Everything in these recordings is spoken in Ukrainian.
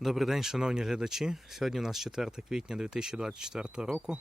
Добрий день, шановні глядачі. Сьогодні у нас 4 квітня 2024 року.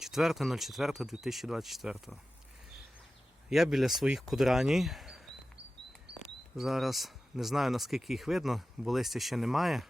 4.04.2024. Я біля своїх кудраній. Зараз не знаю наскільки їх видно, бо листя ще немає.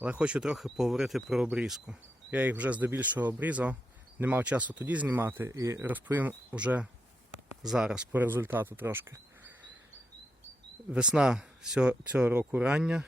Але хочу трохи поговорити про обрізку. Я їх вже здебільшого обрізав, не мав часу тоді знімати і розповім уже зараз по результату трошки. Весна цього, року рання,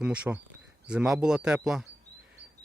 тому що зима була тепла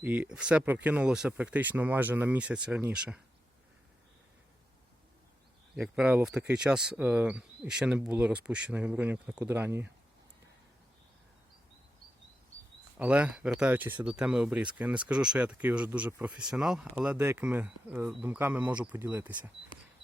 і все прокинулося практично майже на місяць раніше. Як правило, в такий час е, ще не було розпущених бруньок на кудранії. Але вертаючись до теми обрізки, я не скажу, що я такий вже дуже професіонал, але деякими е, думками можу поділитися.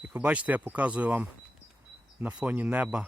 Як ви бачите, я показую вам на фоні неба,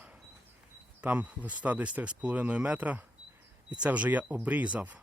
там висота десь 3,5 метра, і це вже я обрізав.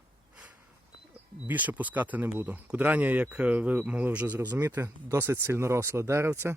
Більше пускати не буду. Кудрання, як е, ви могли вже зрозуміти, досить сильно росле деревце.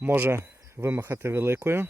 Може вимахати великою.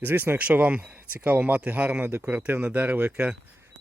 І звісно, якщо вам цікаво мати гарне декоративне дерево, яке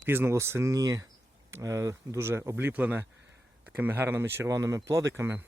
пізно восені е, дуже обліплене такими гарними червоними плодиками,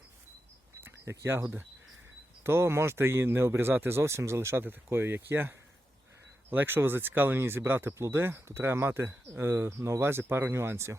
як ягоди, то можете її не обрізати зовсім, залишати такою, як є. Але якщо ви зацікавлені зібрати плоди, то треба мати е, на увазі пару нюансів.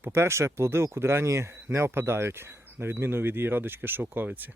По-перше, плоди у кудрані не опадають, на відміну від її родички шовковиці.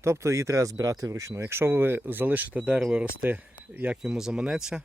Тобто її треба збирати вручну. Якщо ви залишите дерево рости, як йому заманеться,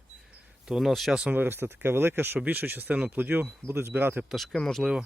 то воно з часом виросте таке велике, що більшу частину плодів будуть збирати пташки, можливо,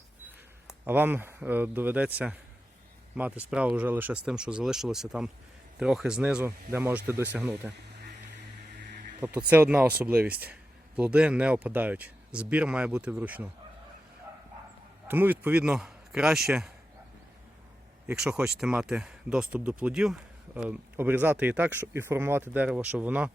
а вам е, доведеться мати справу вже лише з тим, що залишилося там трохи знизу, де можете досягнути. Тобто це одна особливість. Плоди не опадають. Збір має бути вручну. Тому, відповідно, краще, якщо хочете мати доступ до плодів, е, обрізати її так і формувати дерево, щоб воно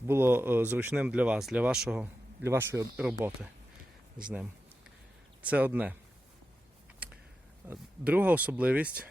було е, зручним для вас, для, вашого, для вашої роботи з ним. Це одне. Друга особливість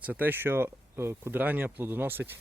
це те, що е, кудрання плодоносить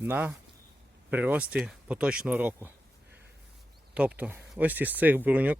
на прирості поточного року. Тобто, ось із цих бруньок,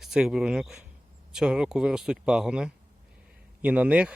з цих бруньок цього року виростуть пагони, і на них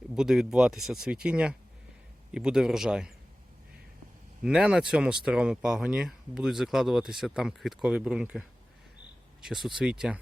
буде відбуватися цвітіння і буде врожай. Не на цьому старому пагоні будуть закладуватися там квіткові бруньки чи суцвіття,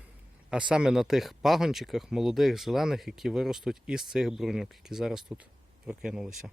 а саме на тих пагончиках, молодих, зелених, які виростуть із цих бруньок, які зараз тут прокинулися.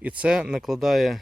І це накладає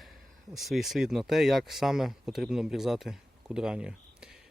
свій слід на те, як саме потрібно обрізати кудранію.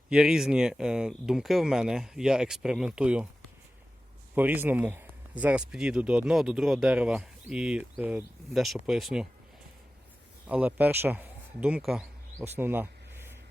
Є різні е, думки в мене, я експериментую по-різному. Зараз підійду до одного, до другого дерева і е, дещо поясню. Але перша думка основна,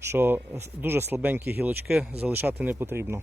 що дуже слабенькі гілочки залишати не потрібно.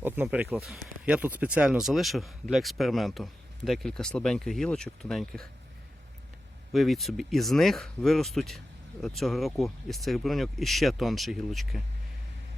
От, наприклад, я тут спеціально залишив для експерименту декілька слабеньких гілочок тоненьких. Виявіть собі, із них виростуть цього року із цих бруньок іще тонші гілочки.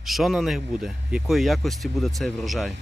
Що на них буде? Якої якості буде цей врожай?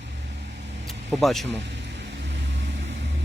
Побачимо.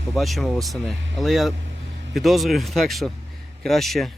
Побачимо восени. Але я підозрюю так, що краще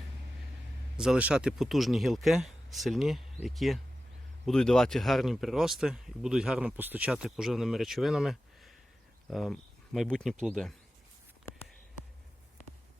залишати потужні гілки, сильні, які будуть давати гарні прирости і будуть гарно постачати поживними речовинами е, майбутні плоди.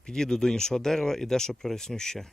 Підійду до іншого дерева і дещо проясню ще.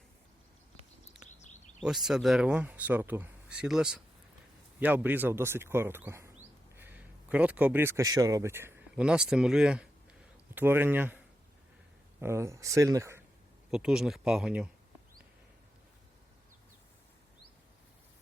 Ось це дерево сорту Seedless я обрізав досить коротко. Коротка обрізка що робить? Вона стимулює утворення е, сильних потужних пагонів.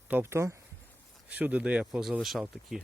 Тобто, всюди, де я позалишав такі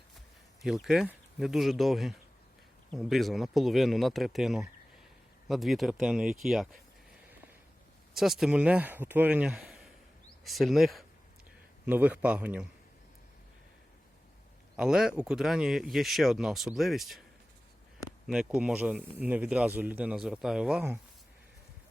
гілки, не дуже довгі, обрізав на половину, на третину, на дві третини, які як. Це стимульне утворення сильних нових пагонів. Але у кудрані є ще одна особливість, на яку може не відразу людина звертає увагу.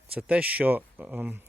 Це те, що ем,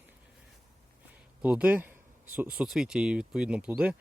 плоди, су- суцвіття і відповідно плоди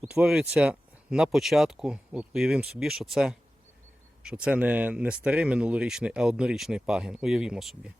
утворюються на початку. От собі, що це, що це не, не старий минулорічний, а однорічний пагін. Уявімо собі.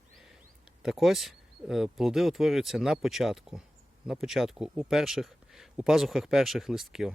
Так ось е, плоди утворюються на початку, на початку у перших, у пазухах перших листків.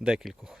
Декількох.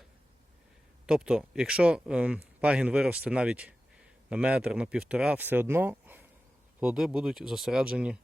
Тобто, якщо ем, пагін виросте навіть на метр, на півтора, все одно плоди будуть зосереджені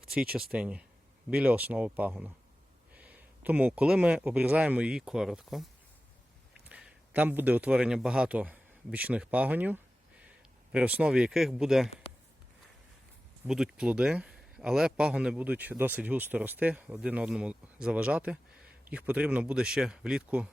в цій частині, біля основи пагона. Тому, коли ми обрізаємо її коротко, там буде утворення багато бічних пагонів, при основі яких буде, будуть плоди, але пагони будуть досить густо рости, один одному заважати. Їх потрібно буде ще влітку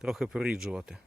трохи поріджувати.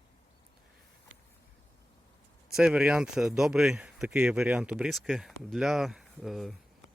Цей варіант добрий, такий варіант обрізки для е,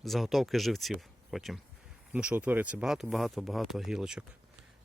заготовки живців потім. Тому що утворюється багато-багато-багато гілочок,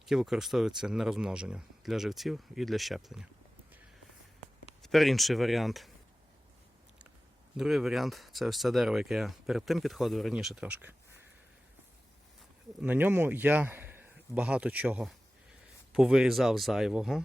які використовуються на розмноження для живців і для щеплення. Тепер інший варіант. Другий варіант це ось це дерево, яке я перед тим підходив раніше трошки. На ньому я багато чого повирізав зайвого.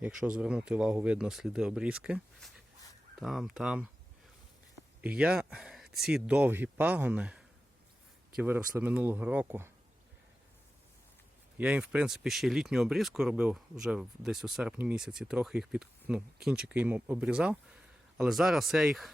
Якщо звернути увагу, видно сліди обрізки. Там, там. І я ці довгі пагони, які виросли минулого року, я їм, в принципі, ще літню обрізку робив вже десь у серпні місяці, трохи їх під ну, кінчики їм обрізав. Але зараз я їх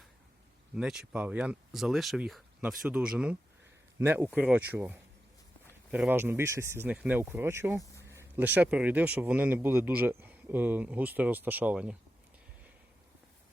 не чіпав. Я залишив їх на всю довжину, не укорочував. Переважно більшість з них не укорочував, лише прорядив, щоб вони не були дуже е, густо розташовані.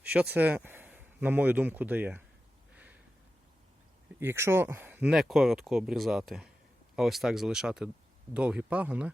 Що це, на мою думку, дає? Якщо не коротко обрізати, а ось так залишати довгі пагони,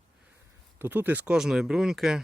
то тут із кожної бруньки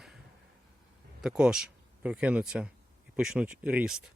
також прокинуться і почнуть ріст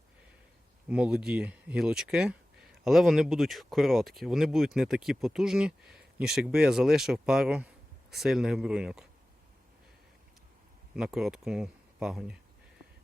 молоді гілочки, але вони будуть короткі. Вони будуть не такі потужні, ніж якби я залишив пару сильних бруньок на короткому пагоні.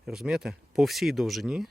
Розумієте? По всій довжині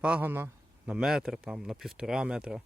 пагона на метр, там, на півтора метра.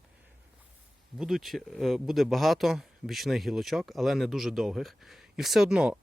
Будуть, е, буде багато бічних гілочок, але не дуже довгих. І все одно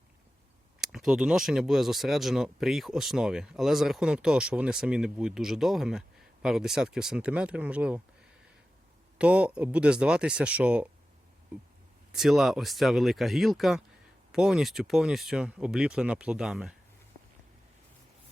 плодоношення буде зосереджено при їх основі. Але за рахунок того, що вони самі не будуть дуже довгими, пару десятків сантиметрів, можливо, то буде здаватися, що ціла ось ця велика гілка повністю повністю обліплена плодами.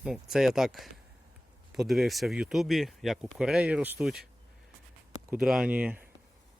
Ну, це я так подивився в Ютубі, як у Кореї ростуть кудрані.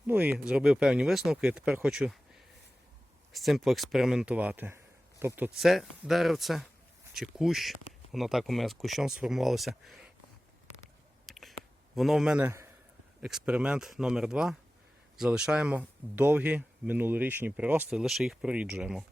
Ну і зробив певні висновки, і тепер хочу з цим поекспериментувати. Тобто це деревце чи кущ, воно так у мене з кущом сформувалося. Воно в мене експеримент номер 2 Залишаємо довгі минулорічні прирости, лише їх проріджуємо.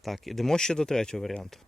Так, ідемо ще до третього варіанту.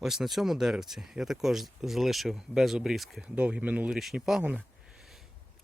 Ось на цьому деревці я також залишив без обрізки довгі минулорічні пагони,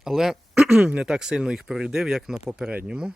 але не так сильно їх прорядив, як на попередньому.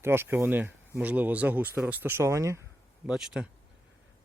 Трошки вони, можливо, загусто розташовані. Бачите,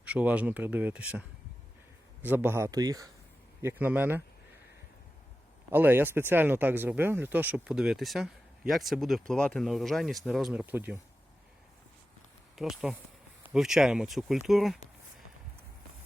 якщо уважно придивитися. Забагато їх, як на мене. Але я спеціально так зробив для того, щоб подивитися, як це буде впливати на урожайність, на розмір плодів. Просто вивчаємо цю культуру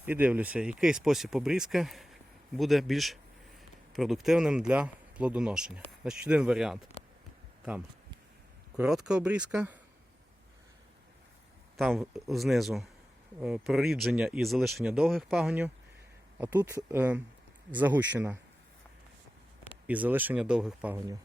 і дивлюся, який спосіб обрізки буде більш продуктивним для плодоношення. Значить, один варіант. Там коротка обрізка, там знизу е, прорідження і залишення довгих пагонів, а тут е, загущена і залишення довгих пагонів.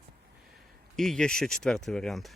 І є ще четвертий варіант.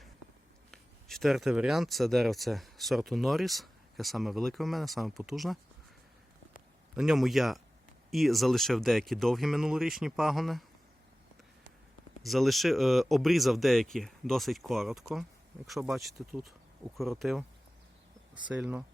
Четвертий варіант це деревце сорту Норріс, яке саме велике в мене, саме потужне. На ньому я і залишив деякі довгі минулорічні пагони. Залишив, е, обрізав деякі досить коротко, якщо бачите тут, укоротив сильно.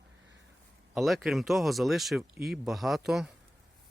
Але крім того, залишив і багато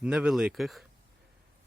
невеликих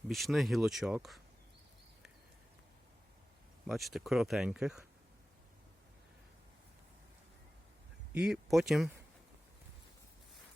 бічних гілочок. Бачите, коротеньких. І потім,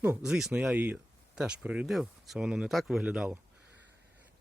ну, звісно, я її теж прорядив, це воно не так виглядало.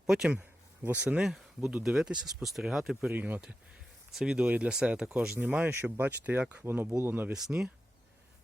Потім восени буду дивитися, спостерігати, порівнювати. Це відео і для себе також знімаю, щоб бачити, як воно було навесні,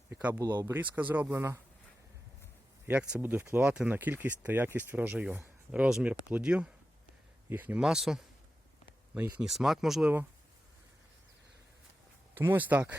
яка була обрізка зроблена, як це буде впливати на кількість та якість врожаю, розмір плодів, їхню масу на їхній смак, можливо. Тому ось так.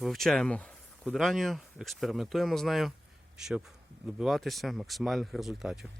Вивчаємо кудранію, експериментуємо з нею, щоб добиватися максимальних результатів.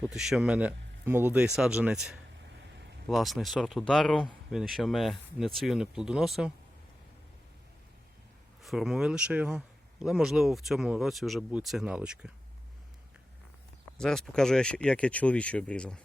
Тут ще в мене молодий саджанець власний сорту Дару. Він ще в мене не цвів, не плодоносив. Формую лише його. Але можливо в цьому році вже будуть сигналочки. Зараз покажу, як я чоловічий обрізав.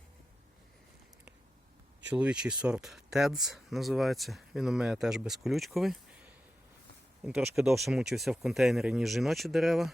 Чоловічий сорт TEDS називається. Він у мене теж безколючковий. Він трошки довше мучився в контейнері, ніж жіночі дерева.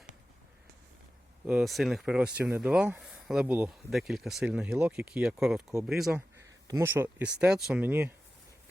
Е, Сильних приростів не давав, але було декілька сильних гілок, які я коротко обрізав. Тому що із тецу мені,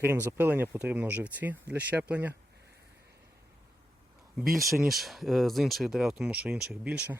крім запилення, потрібно живці для щеплення. Більше, ніж е, з інших дерев, тому що інших більше.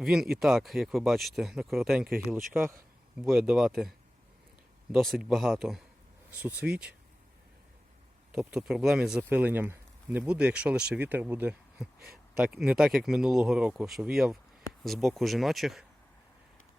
Він і так, як ви бачите, на коротеньких гілочках буде давати досить багато суцвіть. Тобто проблем із запиленням не буде, якщо лише вітер буде так, не так, як минулого року, що віяв з боку жіночих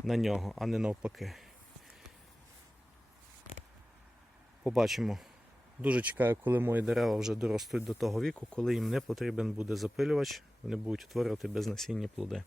на нього, а не навпаки. Побачимо. Дуже чекаю, коли мої дерева вже доростуть до того віку, коли їм не потрібен буде запилювач, вони будуть утворювати безнасінні плоди.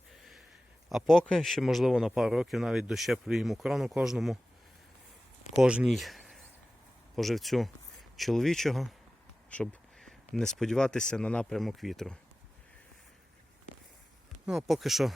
А поки ще, можливо, на пару років навіть дощеплю йому крону кожному, кожній поживцю чоловічого, щоб не сподіватися на напрямок вітру. Ну а поки що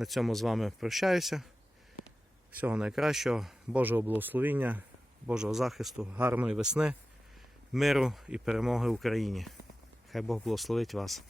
на цьому з вами прощаюся. Всього найкращого, Божого благословіння, Божого захисту, гарної весни, миру і перемоги Україні. Хай Бог благословить вас.